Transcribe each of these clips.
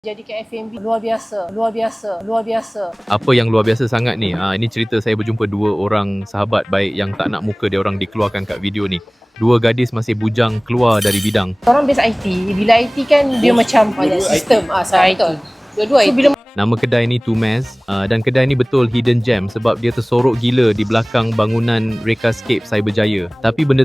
Jadi kat FMB luar biasa, luar biasa, luar biasa. Apa yang luar biasa sangat ni? Ha, ini cerita saya berjumpa dua orang sahabat baik yang tak nak muka dia orang dikeluarkan kat video ni. Dua gadis masih bujang keluar dari bidang. Orang base IT, bila IT kan dia macam banyak sistem ah saya IT. Dua-dua so, bila Nama kedai ni Tumez uh, dan kedai ni betul hidden gem sebab dia tersorok gila di belakang bangunan Rekascape Cyberjaya. Tapi benda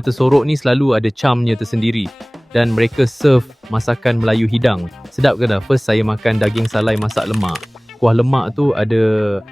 tersorok ni selalu ada charmnya tersendiri dan mereka serve masakan Melayu hidang. Sedap ke dah? First saya makan daging salai masak lemak. Kuah lemak tu ada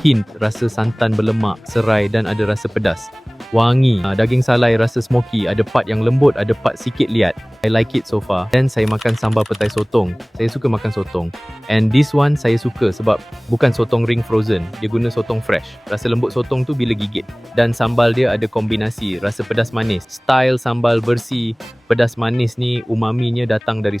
hint rasa santan berlemak, serai dan ada rasa pedas. Wangi. Uh, daging salai rasa smoky, ada part yang lembut, ada part sikit liat. I like it so far. Then saya makan sambal petai sotong. Saya suka makan sotong. And this one saya suka sebab bukan sotong ring frozen. Dia guna sotong fresh. Rasa lembut sotong tu bila gigit. Dan sambal dia ada kombinasi rasa pedas manis. Style sambal bersih, pedas manis ni umaminya datang dari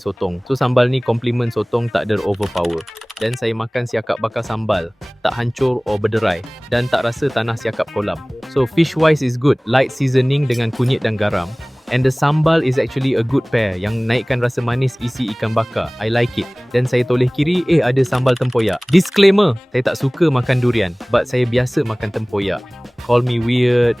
sotong. So sambal ni complement sotong tak ada overpower. Dan saya makan siakap bakar sambal. Tak hancur or berderai. Dan tak rasa tanah siakap kolam. So fish wise is good. Light seasoning dengan kunyit dan garam. And the sambal is actually a good pair yang naikkan rasa manis isi ikan bakar. I like it. Dan saya toleh kiri, eh ada sambal tempoyak. Disclaimer, saya tak suka makan durian. But saya biasa makan tempoyak. Call me weird,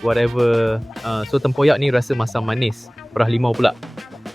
whatever. Uh, so tempoyak ni rasa masam manis. Perah limau pula.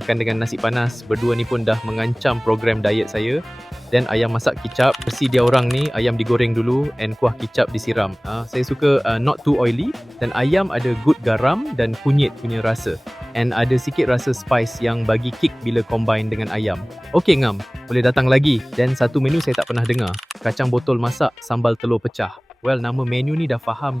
Makan dengan nasi panas. Berdua ni pun dah mengancam program diet saya. Dan ayam masak kicap. Versi dia orang ni, ayam digoreng dulu and kuah kicap disiram. Uh, saya suka uh, not too oily. Dan ayam ada good garam dan kunyit punya rasa and ada sikit rasa spice yang bagi kick bila combine dengan ayam. Okey ngam, boleh datang lagi. Dan satu menu saya tak pernah dengar. Kacang botol masak sambal telur pecah. Well, nama menu ni dah faham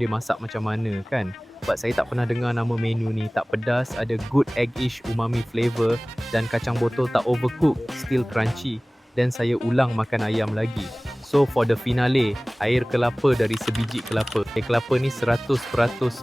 dia masak macam mana kan? Sebab saya tak pernah dengar nama menu ni. Tak pedas, ada good eggish umami flavour dan kacang botol tak overcook, still crunchy. Dan saya ulang makan ayam lagi. So for the finale, air kelapa dari sebiji kelapa. Air kelapa ni 100%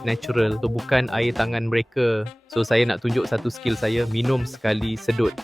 natural. So bukan air tangan mereka. So saya nak tunjuk satu skill saya, minum sekali sedut.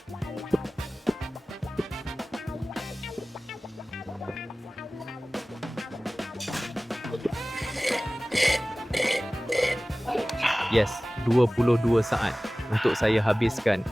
Yes, 22 saat untuk saya habiskan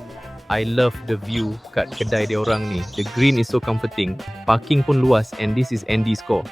I love the view kat kedai dia orang ni. The green is so comforting. Parking pun luas and this is Andy score.